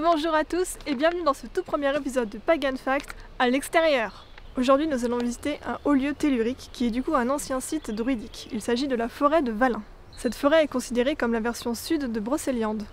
Bonjour à tous et bienvenue dans ce tout premier épisode de Pagan Fact à l'extérieur. Aujourd'hui, nous allons visiter un haut lieu tellurique qui est du coup un ancien site druidique. Il s'agit de la forêt de Valin. Cette forêt est considérée comme la version sud de Brocéliande.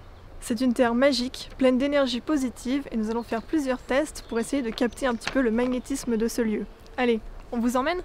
C'est une terre magique, pleine d'énergie positive et nous allons faire plusieurs tests pour essayer de capter un petit peu le magnétisme de ce lieu. Allez, on vous emmène?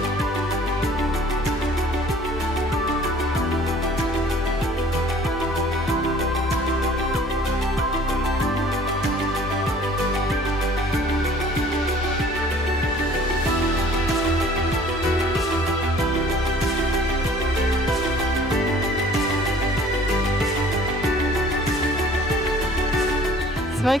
C'est vrai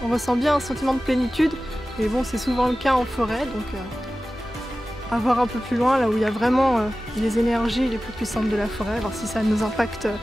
qu'on ressent bien un sentiment de plénitude, et bon, c'est souvent le cas en forêt, donc euh, à voir un peu plus loin, là où il y a vraiment euh, les énergies les plus puissantes de la forêt, voir si ça nous impacte, euh,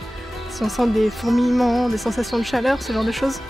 si on sent des fourmillements, des sensations de chaleur, ce genre de choses.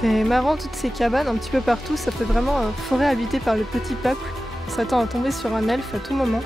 C'est marrant toutes ces cabanes un petit peu partout, ça fait vraiment euh, forêt habitée par le petit peuple. On s'attend à tomber sur un elfe à tout moment.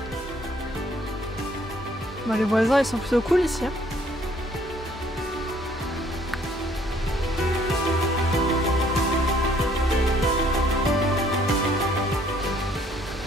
Bah, les voisins ils sont plutôt cool ici. hein.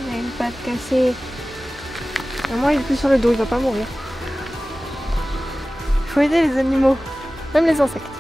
Il a une patte cassée. Au moins il est plus sur le dos, il va pas mourir. Il faut aider les animaux, même les insectes.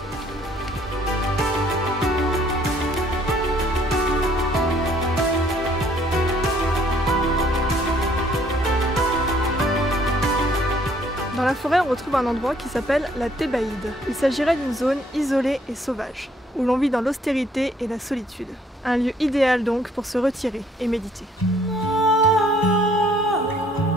Forêt, on retrouve un endroit qui s'appelle la Thébaïde. Il s'agirait d'une zone isolée et sauvage, où l'on vit dans l'austérité et la solitude. Un lieu idéal donc pour se retirer et méditer.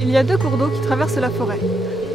Il y a deux cours d'eau qui traversent la forêt.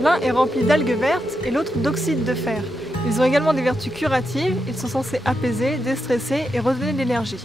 L'un est rempli d'algues vertes et l'autre d'oxyde de fer. Ils ont également des vertus curatives, ils sont censés apaiser, déstresser et redonner de l'énergie.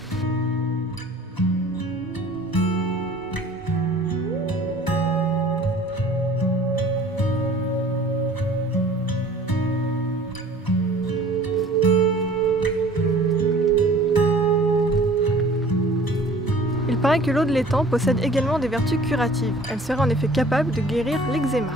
Que l'eau de l'étang possède également des vertus curatives. Elle serait en effet capable de guérir l'eczéma.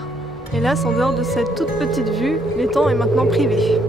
Hélas, en dehors de cette toute petite vue, l'étang est maintenant privé.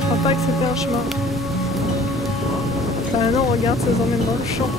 Je crois pas que c'était un chemin. Enfin non, regarde, ça nous emmène dans le champ.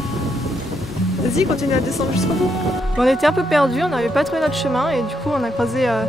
Vas-y, continue à descendre jusqu'au bout. On était un peu perdus, on n'avait pas trouvé notre chemin et du coup on a croisé euh,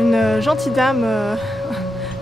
une euh, gentille dame euh,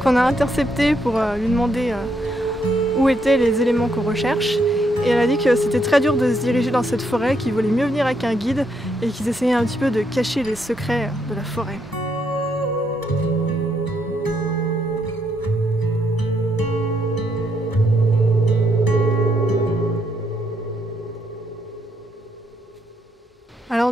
qu'on a interceptée pour euh, lui demander euh, où étaient les éléments qu'on recherche. Et elle a dit que c'était très dur de se diriger dans cette forêt, qu'il valait mieux venir avec un guide et qu'ils essayaient un petit peu de cacher les secrets de la forêt.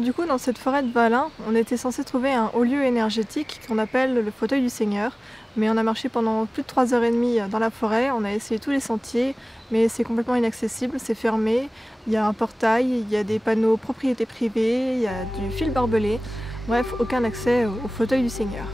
Du coup, dans cette forêt de Valin, on était censé trouver un haut lieu énergétique qu'on appelle le fauteuil du Seigneur. Mais on a marché pendant plus de 3 heures et demie dans la forêt, on a essayé tous les sentiers, mais c'est complètement inaccessible, c'est fermé. Il y a un portail, il y a des panneaux propriété privée, il y a du fil barbelé. Bref, aucun accès au fauteuil du Seigneur.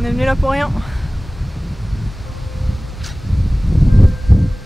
On est venu là pour rien.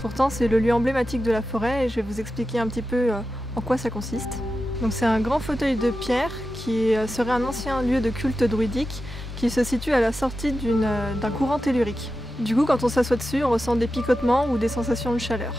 Pourtant, c'est le lieu emblématique de la forêt et je vais vous expliquer un petit peu euh, en quoi ça consiste. C'est un grand fauteuil de pierre qui euh, serait un ancien lieu de culte druidique qui se situe à la sortie euh, d'un courant tellurique. Du coup, quand on s'assoit dessus, on ressent des picotements ou des sensations de chaleur.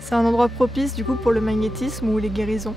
C'est un endroit propice du coup pour le magnétisme ou les guérisons.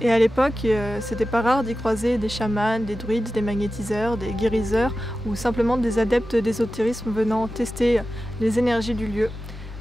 Et à l'époque, c'était pas rare d'y croiser des chamans, des druides, des magnétiseurs, des guériseurs ou simplement des adeptes d'ésotérisme venant tester les énergies du lieu.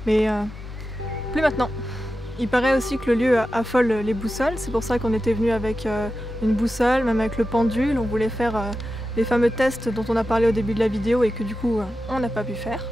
Mais plus maintenant. Il paraît aussi que le lieu affole les boussoles, c'est pour ça qu'on était venu avec euh, une boussole, même avec le pendule. On voulait faire euh, les fameux tests dont on a parlé au début de la vidéo et que du coup euh, on n'a pas pu faire.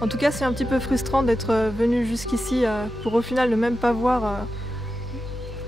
En tout cas, c'est un petit peu frustrant d'être venu jusqu'ici pour au final ne même pas voir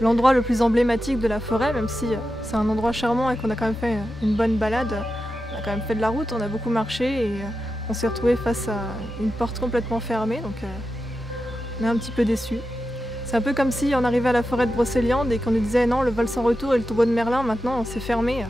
l'endroit le plus emblématique de la forêt, même si c'est un endroit charmant et qu'on a quand même fait une bonne balade. On a quand même fait de la route, on a beaucoup marché et on s'est retrouvé face à une porte complètement fermée, donc on est un petit peu déçus. C'est un peu comme si on arrivait à la forêt de Brocéliande et qu'on nous disait non, le vol sans retour et le tombeau de Merlin, maintenant c'est fermé.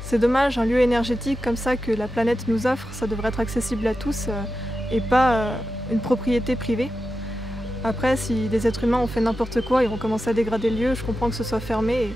C'est dommage, un lieu énergétique comme ça que la planète nous offre, ça devrait être accessible à tous euh, et pas euh, une propriété privée. Après, si des êtres humains ont fait n'importe quoi, ils vont commencer à dégrader le lieu, je comprends que ce soit fermé et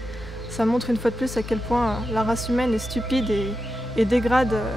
ça montre une fois de plus à quel point la race humaine est stupide et dégrade euh,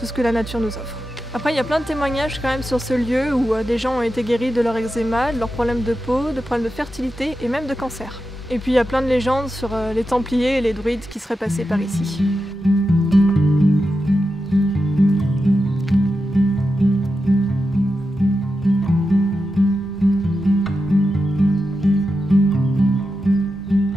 tout ce que la nature nous offre. Après, il y a plein de témoignages quand même sur ce lieu où euh, des gens ont été guéris de leur eczéma, de leurs problèmes de peau, de problèmes de fertilité et même de cancer. Et puis il y a plein de légendes sur euh, les Templiers et les druides qui seraient passés par ici.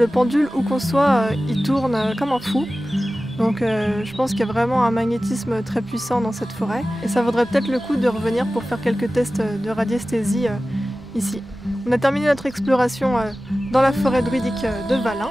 Le pendule, où qu'on soit, euh, il tourne euh, comme un fou. Donc euh, je pense qu'il y a vraiment un magnétisme très puissant dans cette forêt. Et ça vaudrait peut-être le coup de revenir pour faire quelques tests de radiesthésie ici. On a terminé notre exploration dans la forêt druidique de Valin.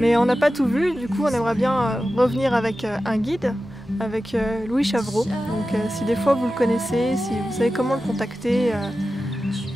Mais on n'a pas tout vu, du coup on aimerait bien revenir avec un guide, avec Louis Chavreau. Donc si des fois vous le connaissez, si vous savez comment le contacter,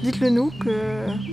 dites-le nous,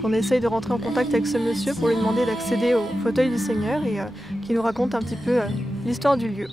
qu'on essaye de rentrer en contact avec ce monsieur pour lui demander d'accéder au fauteuil du Seigneur et euh, qu'il nous raconte un petit peu euh, l'histoire du lieu.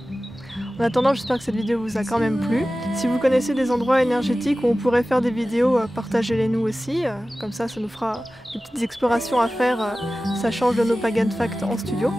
En attendant, j'espère que cette vidéo vous a quand même plu. Si vous connaissez des endroits énergétiques où on pourrait faire des vidéos, euh, partagez-les nous aussi. comme ça, ça nous fera des petites explorations à faire. ça change de nos Pagan Facts en studio.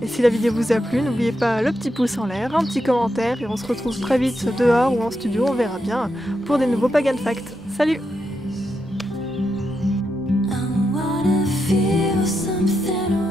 Et si la vidéo vous a plu, n'oubliez pas le petit pouce en l'air, un petit commentaire et on se retrouve très vite dehors ou en studio, on verra bien, pour des nouveaux Pagan Facts. Salut feel something